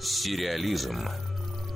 Сериализм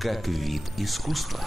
как вид искусства.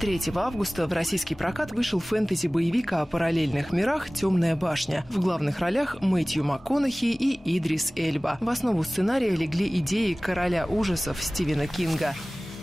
3 августа в российский прокат вышел фэнтези-боевик о параллельных мирах «Темная башня». В главных ролях Мэтью МакКонахи и Идрис Эльба. В основу сценария легли идеи короля ужасов Стивена Кинга.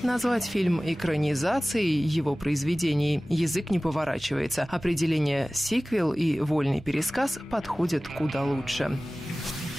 Назвать фильм экранизацией его произведений язык не поворачивается. Определение «сиквел» и «вольный пересказ» подходят куда лучше.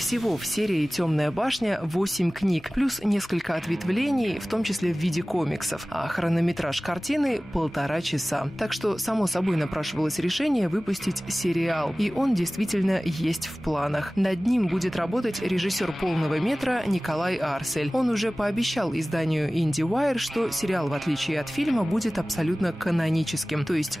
Всего в серии «Темная башня» 8 книг, плюс несколько ответвлений, в том числе в виде комиксов, а хронометраж картины – полтора часа. Так что, само собой, напрашивалось решение выпустить сериал, и он действительно есть в планах. Над ним будет работать режиссер полного метра Николай Арсель. Он уже пообещал изданию IndieWire, что сериал, в отличие от фильма, будет абсолютно каноническим, то есть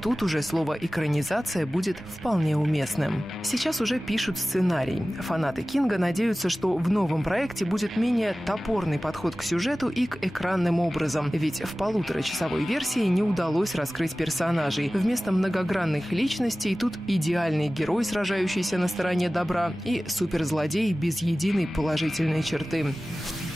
тут уже слово «экранизация» будет вполне уместным. Сейчас уже пишут сценарий. Фанаты кино Кинга надеются, что в новом проекте будет менее топорный подход к сюжету и к экранным образам. Ведь в полуторачасовой версии не удалось раскрыть персонажей. Вместо многогранных личностей тут идеальный герой, сражающийся на стороне добра, и суперзлодей без единой положительной черты.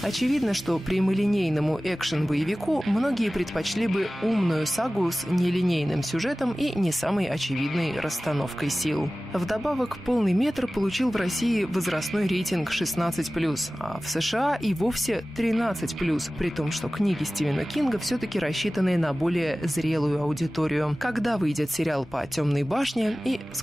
Очевидно, что прямолинейному экшен-боевику многие предпочли бы умную сагу с нелинейным сюжетом и не самой очевидной расстановкой сил. Вдобавок, полный метр получил в России возрастной рейтинг 16+, а в США и вовсе 13+, при том, что книги Стивена Кинга все-таки рассчитаны на более зрелую аудиторию. Когда выйдет сериал по «Темной башне» и с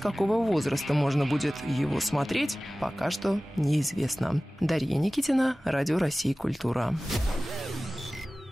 какого возраста можно будет его смотреть, пока что неизвестно. Дарья Никитина, Радио России «Культура».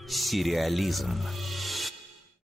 Сериализм.